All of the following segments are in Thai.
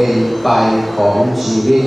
เป็นไปของชีวิต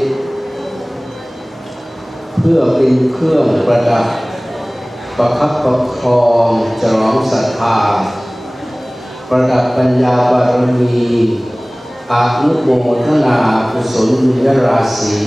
เพื่อเป็นเครื่องประดับ ประคับประคองฉลองศรัทธา ประดับปัญญาบารมีอานุโมทนากุศลบุญราศี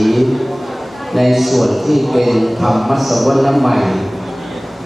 ในส่วนที่เป็นธรรมสวรรค์ใหม่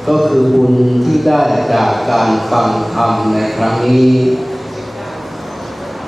ก็คือบุญที่ได้จากการฟังธรรมในครั้งนี้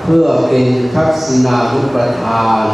เพื่อเป็นทักษิณานุประทาน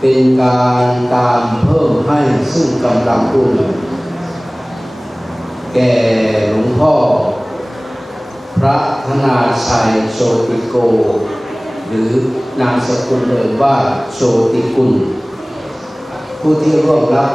เป็นการตามเพิ่มให้ซึ่งกำลังบุญแก่หลวงพ่อ พระธนาชัยโชติโก หรือนามสกุลเดิมว่าโชติกุล ผู้ที่ร่วมรับ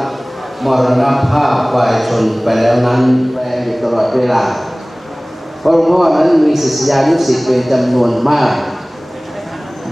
มรณภาพวายชนไปแล้วนั้นแปลอยู่ตลอดเวลา พราะหลวงพ่อนั้นมีศิษยานุศิษย์เป็นจำนวนมาก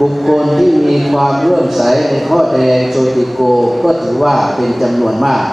บุคคลที่มีความเลื่อมใสในข้อแดงโชติโกก็ถือว่าเป็นจำนวนมาก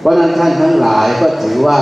เพราะนั้นท่านทั้งหลายก็ถือว่า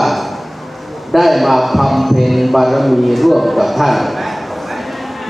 ได้มาพำเพ็ญบารมีร่วมกับท่าน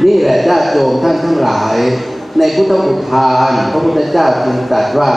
นี่แหละญาติโยมท่านทั้งหลาย ในพุทธอุทาน พระพุทธเจ้าจึงตรัสว่า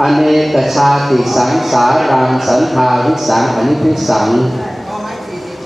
อเนกชาติสังสารังสันทาวิสังอนิพิสัง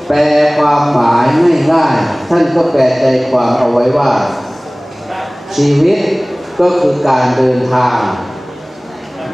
แปลความหมายง่าย ท่านก็แปลใจความเอาไว้ว่า ชีวิตก็คือการเดินทาง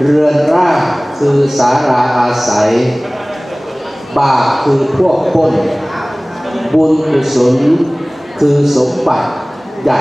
เรือนร่างคือสาราอาศัย บาปคือพวกปล้น บุญกุศลคือสมบัติใหญ่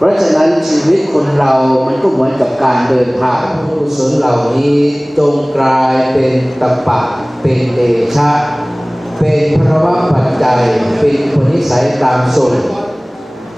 เพราะฉะนั้นชีวิตคนเรา มันก็เหมือนกับการเดินทางบุญกุศลเหล่านี้จงกลายเป็นตปะ เป็นเดชะ เป็นพระวะปัจจัย เป็นผลนิสัยตามส่ง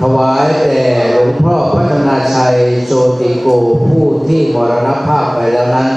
ถวายแด่หลวงพ่อพัฒนาชัยโชติโกผู้ที่มรณภาพไปแล้วนั้น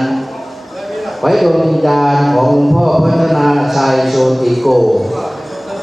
ไว้ดวงวิญญาณของหลวงพ่อพัฒนาชัยโชติโก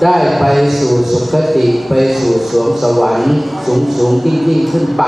ได้ไปสู่สุคติไปสู่สวงสวรรค์ สูงสูงยิ่งยิ่งขึ้นไป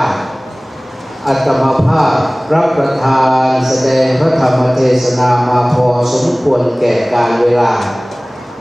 อัตมาภาพรับประทานแสดงพระธรรมเทศนามาพอสมควรแก่การเวลา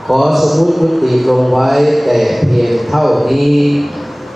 ขอสมมุติยุติลงไว้แต่เพียงเท่านี้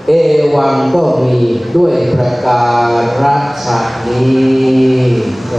เอวังก็มีด้วยประการฉนี้ส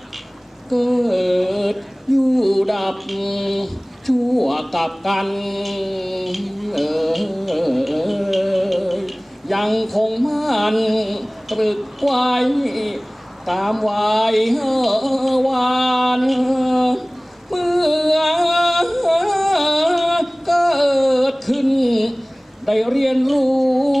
รู้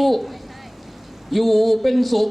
อยู่เป็นสุข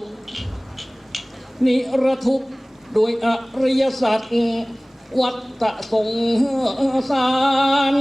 นิรทุกข์โดยอริยสัจวัตสงสาร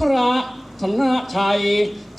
พระธนชัย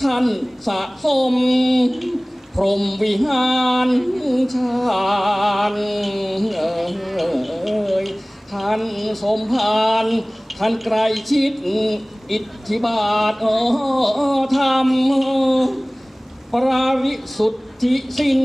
ท่านสะสม พรหมวิหารชาญเอ่ยท่านสมภารท่านไกรชิด อิทธิบาทอ๋อธรรม ปราริสุทธิสิ้น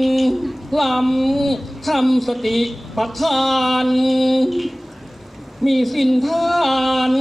ลำทำสติปัฏฐาน มีสินทาน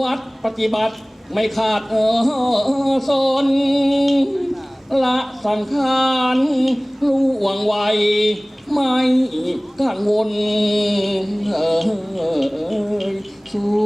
วัดปฏิบัติไม่ขาดเออสนละสังขารล่วงไวไม่กังวลเอย สู่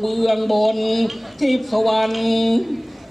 เบื้องบนทิพสวรรค์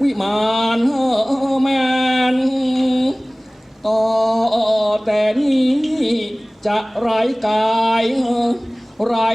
วิมานแมนต่อแต่นี้จะไร้กายไร้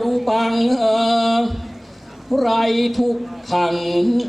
รูปังไร้ทุกขัง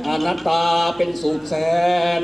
อนัตตาเป็นสุขแสน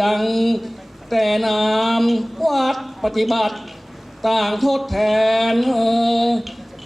ยังแต่นามวัดปฏิบัติต่างทดแทน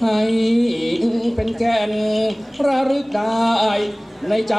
ให้เป็นแก่นระลึกได้ในใจ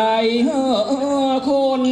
คน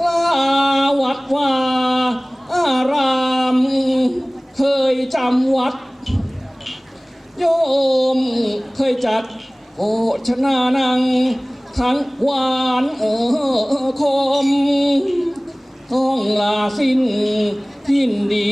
กล้าวัดว่าอาราม เคยจำวัด โยมเคยจัดโอชนานัง ทั้งหวานเออคมต้องลาสิ้นทินดี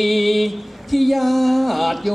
ที่ญาติโย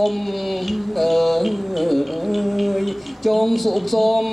ม จงสุขสม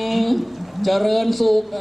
เจริญสุขเอ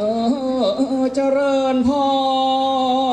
อเจริญพร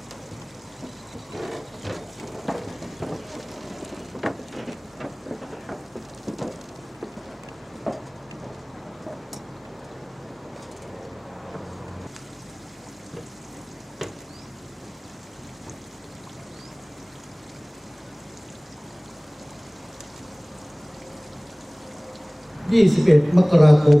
21 มกราคม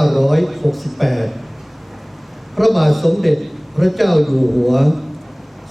2568 พระบาทสมเด็จพระเจ้าอยู่หัว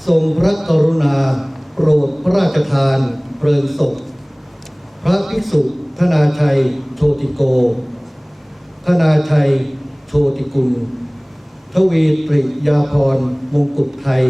ทรงพระกรุณา โปรดพระราชทานเพลิงศพ พระภิกษุธนาชัยโชติโก ธนาชัยโชติกุล ทวีตริยาพรมงกุฎไทย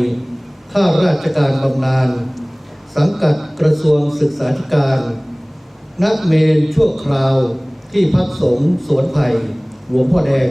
ข้าราชการบำนาญ สังกัดกระทรวงศึกษาธิการ นักเมนชั่วคราวที่พักสงฆ์สวนไผ่หลวงพ่อแดง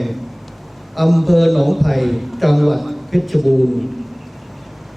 อำเภอหนองไผ่จังหวัดเพชรบูรณ์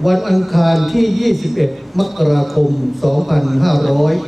วันอังคารที่ 21 มกราคม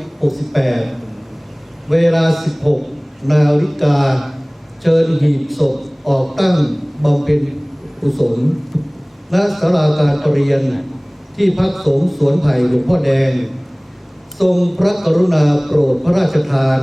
2568 เวลา 16 นาฬิกา เชิญหีบศพออกตั้งบำเพ็ญกุศลณศาลาการประเรียนที่พักสงฆ์สวนไผ่หลวงพ่อแดง ทรงพระกรุณาโปรดพระราชทาน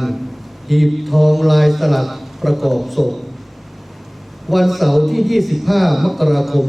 หีบทองลายสลักประกอบศพ วันเสาร์ที่ 25 มกราคม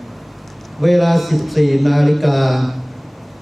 2568 เวลา 14 นาฬิกา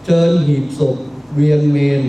เชิญหีบศพเวียงเมน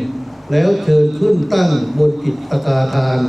แล้วเชิญขึ้นตั้งบนกิจตกาทาน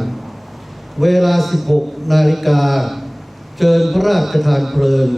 เวลา 16 นาฬิกา เชิญพระราชทานเพลิง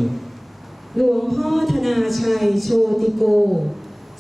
หลวงพ่อธนาชัยโชติโก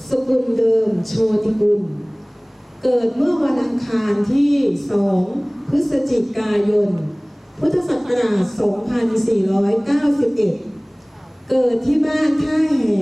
สกุลเดิมโชติกุล เกิดเมื่อวันอังคารที่ 2 พฤศจิกายน พุทธศักราช 2491 เกิดที่บ้านท่าแห่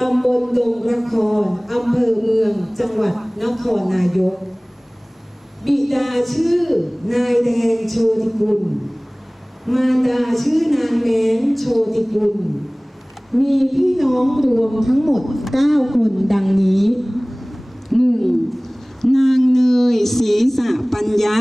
ตำบลดงละครอำเภอเมือง จังหวัดนครนายก บิดาชื่อนายแดงโชติกุล มารดาชื่อนางแม้นโชติกุล มีพี่น้องรวมทั้งหมด 9 คนดังนี้ 1. นางเนยศรีสะปัญญะ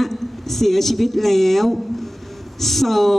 เสียชีวิตแล้ว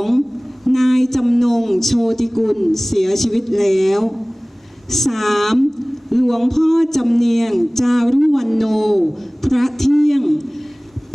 2. นายจำนงโชติกุลเสียชีวิตแล้ว 3. หลวงพ่อจำเนียงจารุวันโน พระเที่ยง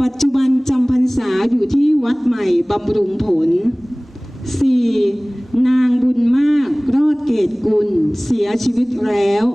ปัจจุบันจำพรรษาอยู่ที่วัดใหม่บำรุงผล 4. นางบุญมากรอดเกตกุล เสียชีวิตแล้ว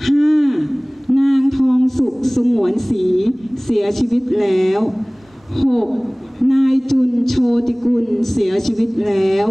5. นางทองสุขสงวนศีเสียชีวิตแล้ว 6. นายจุนโชติกุล เสียชีวิตแล้ว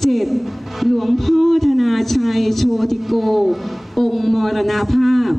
7. หลวงพ่อธนาชัยโชติโก องค์มรณภาพ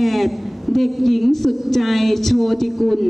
8. เด็กหญิงสุดใจโชติกุล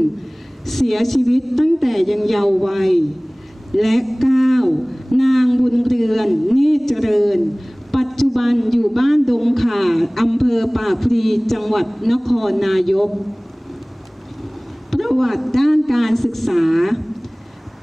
เสียชีวิตตั้งแต่ยังเยาว์วัย และ 9. นางบุญเรือนเนตรเจริญ ปัจจุบันอยู่บ้านดงขาอำเภอป่ากพลีจังหวัดนครนายก ประวัติด้านการศึกษา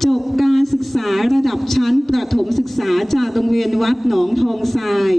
จบการศึกษาระดับชั้นประถมศึกษาจากโรงเรียนวัดหนองทองทราย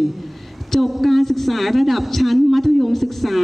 จบการศึกษาระดับชั้นมัธยมศึกษา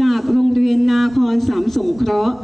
จากโรงเรียนนาครสามสงเคราะห์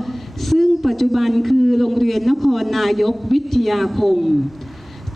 ซึ่งปัจจุบันคือโรงเรียนนครนายกวิทยาคม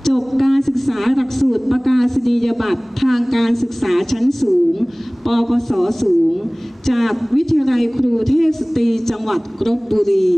จบการศึกษาหลักสูตรประกาศนียบัตรทางการศึกษาชั้นสูง ปกศสูง จากวิทยาลัยครูเทพสตรีจังหวัดกรบบุรี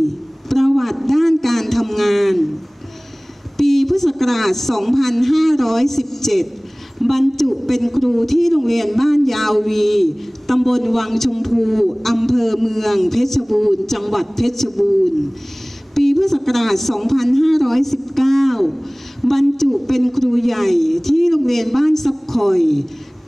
ประวัติด้านการทำงาน ปีพุทธศักราช 2517บรรจุเป็นครูที่โรงเรียนบ้านยาววี ตำบลวังชมพู อำเภอเมือง เพชรบูรณ์ จังหวัดเพชรบูรณ์ ปีพุทธศักราช 2519 บรรจุเป็นครูใหญ่ที่โรงเรียนบ้านซับคอย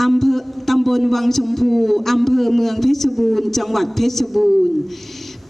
อำเภอตำบลวังชมพูอำเภอเมืองเพชรบูรณ์ จังหวัดเพชรบูรณ์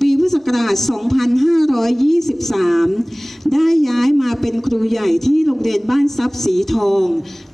ปีพุทธศักราช 2523 ได้ย้ายมาเป็นครูใหญ่ที่โรงเรียนบ้านทรัพย์สีทอง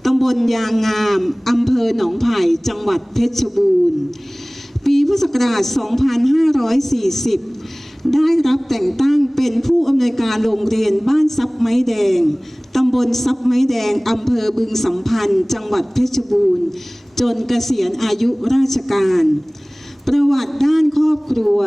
ตำบลยางงามอำเภอหนองไผ่ จังหวัดเพชรบูรณ์ ปีพุทธศักราช 2540 ได้รับแต่งตั้งเป็นผู้อำนวยการโรงเรียนบ้านซับไม้แดงตำบลซับไม้แดงอำเภอบึงสัมพันธ์ จังหวัดเพชรบูรณ์ จนเกษียณอายุราชการ ประวัติด้านครอบครัว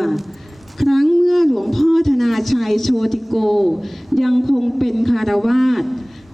ครั้งเมื่อหลวงพ่อธนาชัยโชติโก ยังคงเป็นคารวาส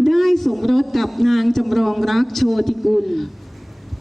ได้สมรสกับนางจำรองรักโชติกุล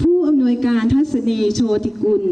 ผู้อำนวยการทัศนีโชติกุล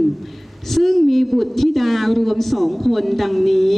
ซึ่งมีบุตรธิดารวมสองคนดังนี้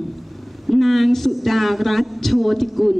1. นางสุดารัตน์โชติกุล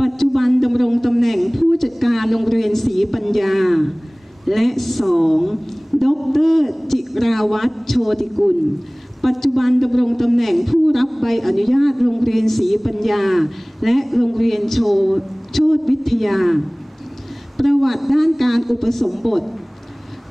ปัจจุบันดำรงตำแหน่งผู้จัดการโรงเรียนศรีปัญญา และ 2. ดรจิราวัตรโชติกุล ปัจจุบันดำรงตำแหน่งผู้รับใบอนุญาตโรงเรียนศรีปัญญา และโรงเรียนโชโชตวิทยา ประวัติด้านการอุปสมบท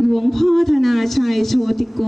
หลวงพ่อธนาชัยโชติโก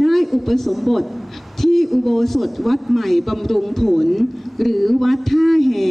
ได้อุปสมบทที่อุโบสถวัดใหม่บำรุงผล หรือวัดท่าแห่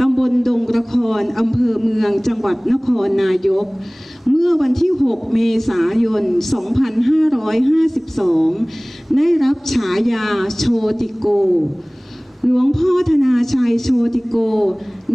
ตำบลดงระครอำเภอเมืองจังหวัดนครนายก เมื่อวันที่ 6 เมษายน 2552 ได้รับฉายาโชติโก หลวงพ่อธนาชัยโชติโก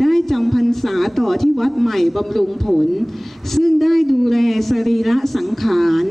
ได้จำพรรษาต่อที่วัดใหม่บำรุงผล ซึ่งได้ดูแลสรีระสังขาร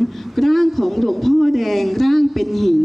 ร่างของหลวงพ่อแดงร่างเป็นหิน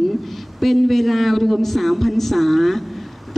เป็นเวลารวมสามพรรษา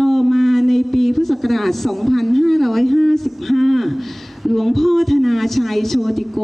ต่อมาในปีพุทธศักราช 2555หลวงพ่อธนาชัยโชติโก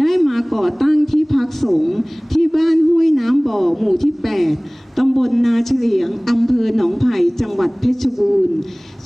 ได้มาก่อตั้งที่พักสงฆ์ที่บ้านห้วยน้ำบ่อหมู่ที่ 8 ตำบลนาเฉลียงอำเภอหนองไผ่จังหวัดเพชรบูรณ์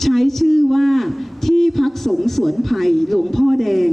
ใช้ชื่อว่าที่พักสงฆ์สวนไผ่หลวงพ่อแดง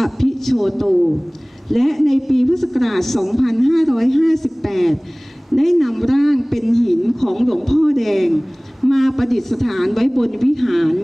อภิโชโต และในปีพุทธศักราช 2558 ได้นำร่างเป็นหินของหลวงพ่อแดง มาประดิษฐานไว้บนวิหาร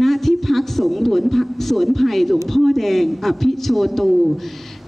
ณที่พักสงฆ์หลวนสวนไผ่หลวงพ่อแดง อภิโชโต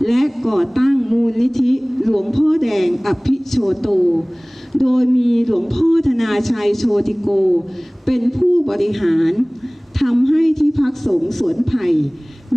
และก่อตั้งมูลนิธิหลวงพ่อแดงอภิโชโต โดยมีหลวงพ่อธนาชัยโชติโก เป็นผู้บริหารทำให้ที่พักสงฆ์สวนไผ่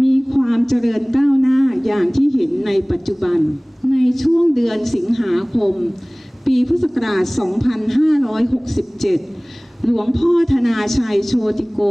มีความเจริญก้าวหน้าอย่างที่เห็นในปัจจุบัน ในช่วงเดือนสิงหาคม ปีพุทธศักราช 2567 หลวงพ่อธนาชัยโชติโก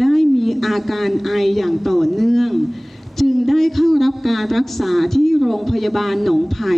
ได้มีอาการไออย่างต่อเนื่อง จึงได้เข้ารับการรักษาที่โรงพยาบาลหนองไผ่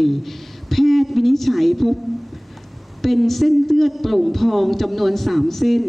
แพทย์วินิจฉัยพบ เป็นเส้นเลือดโปร่งพองจำนวนสามเส้น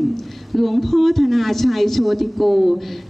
หลวงพ่อธนาชัยโชติโก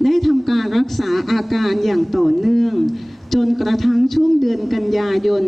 ได้ทำการรักษาอาการอย่างต่อเนื่อง จนกระทั่งช่วงเดือนกันยายน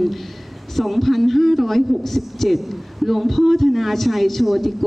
2567 หลวงพ่อธนาชัยโชติโก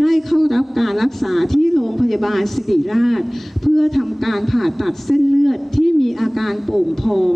ได้เข้ารับการรักษาที่โรงพยาบาลศิริราช เพื่อทำการผ่าตัดเส้นเลือดที่มีอาการโป่งพอง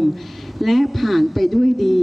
และผ่านไปด้วยดี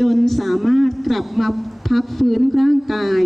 จนสามารถกลับมา พักฟื้นร่างกาย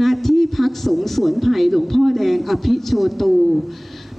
ณที่พักสงฆ์สวนไผ่หลวงพ่อแดงอภิโชโต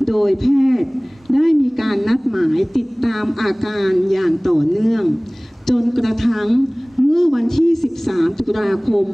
โดยแพทย์ได้มีการนัดหมายติดตามอาการอย่างต่อเนื่อง จนกระทั่งเมื่อวันที่ 13 ตุลาคม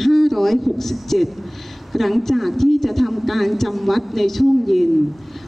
2567 หลังจากที่จะทำการจำวัดในช่วงเย็น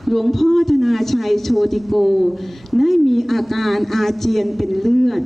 หลวงพ่อธนาชัยโชติโก ได้มีอาการอาเจียนเป็นเลือด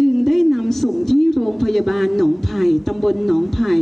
จึงได้นำส่งที่โรงพยาบาลหนองไผ่ตำบลหนองไผ่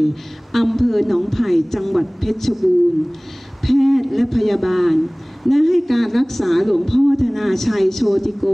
อำเภอหนองไผ่จังหวัดเพชรบูรณ์ แพทย์และพยาบาลได้ให้การรักษาหลวงพ่อธนาชัยโชติโก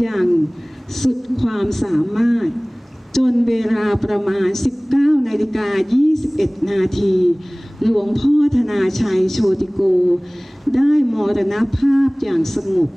อย่างสุดความสามารถ จนเวลาประมาณ 19นาฬิกา21 นาที หลวงพ่อธนาชัยโชติโก ได้มรณภาพอย่างสงบ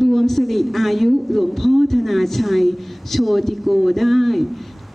รวมสิริอายุหลวงพ่อธนาชัย โชติโกได้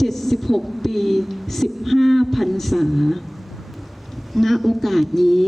76 ปี 15พรรษา ณ โอกาสนี้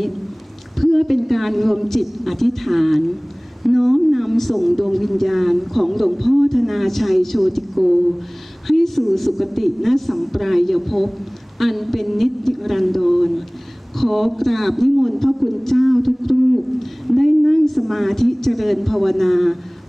เพื่อเป็นการรวมจิตอธิษฐาน น้อมนำส่งดวงวิญญาณของหลวงพ่อธนาชัยโชติโก ให้สู่สุคติณสัมปรายภพอันเป็นนิจรันดร ขอกราบนิมนต์พระคุณเจ้าทุกรูป ได้นั่งสมาธิเจริญภาวนา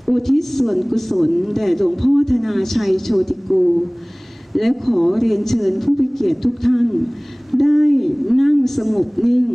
อุทิศส่วนกุศล แด่หลวงพ่อธนาชัยโชติโกและขอเรียนเชิญผู้พิเกียรติทุกท่าน ได้นั่งสงบนิ่ง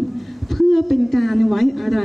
เพื่อเป็นการไว้อะไร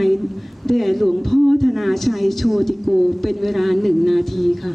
แด่หลวงพ่อธนาชัยโชติโก เป็นเวลาหนึ่งนาทีค่ะ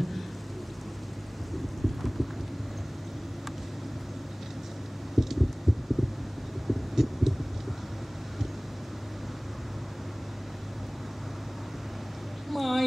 ไม่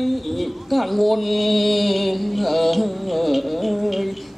กังวล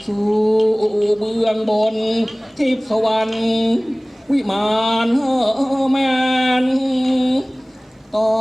สู่เบื้องบนทิพสวรรค์วิมานแมนต่อ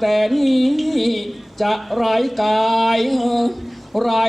แต่นี้จะไร้กายไร้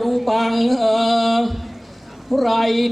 รูปังไร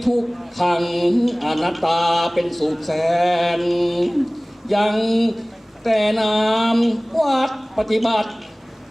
ทุกขังอนัตตาเป็นสุขแสน ยังแต่นามวัดปฏิบัติ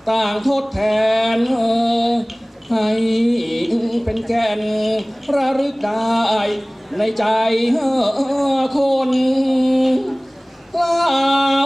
ต่างทดแทนให้เป็นแก่นระลึกได้ในใจคนกล้า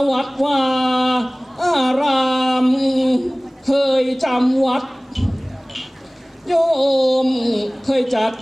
วัดว่า อาราม เคยจำวัด โยมเคยจัด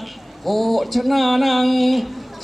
โอชนานัง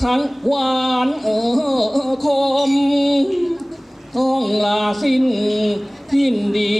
ทั้งหวานเออคม ต้องลาสิ้นทิ้นดี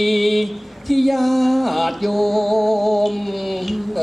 ที่ญาติโยมเอ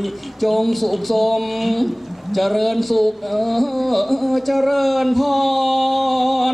ยจงสุขสม เจริญสุขเออเจริญพ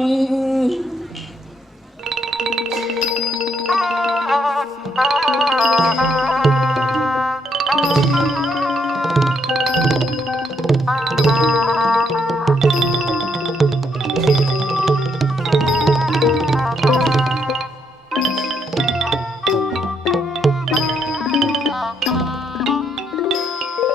ร